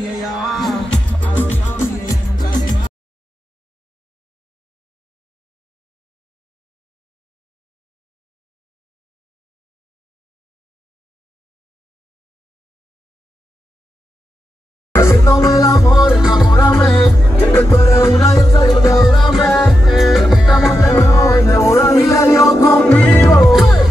也要啊。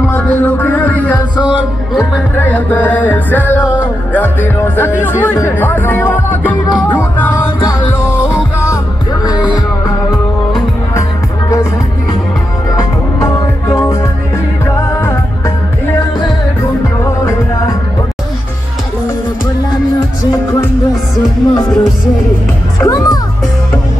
más de lo que brilla el sol. Tú me estrellas, el cielo. Y a ti no se decide. ¡Arriba!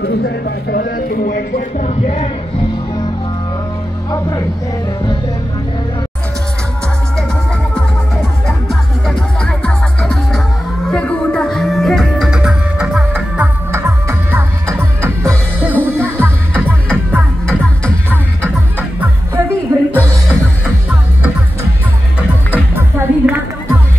cruce el paso de tu ex también. Otra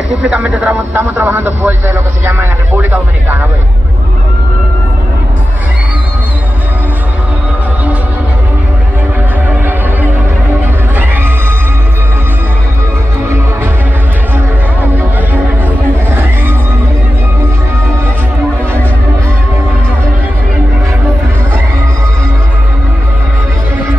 específicamente estamos, trabajando fuerte lo que se llama en la República Dominicana, ¿ves?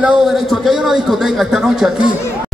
del lado derecho. Aquí hay una discoteca esta noche, aquí.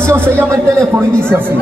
se llama El teléfono y dice así.